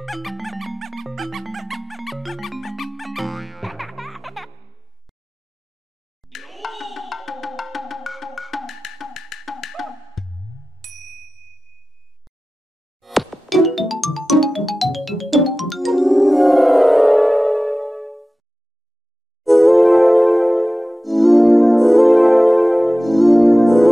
you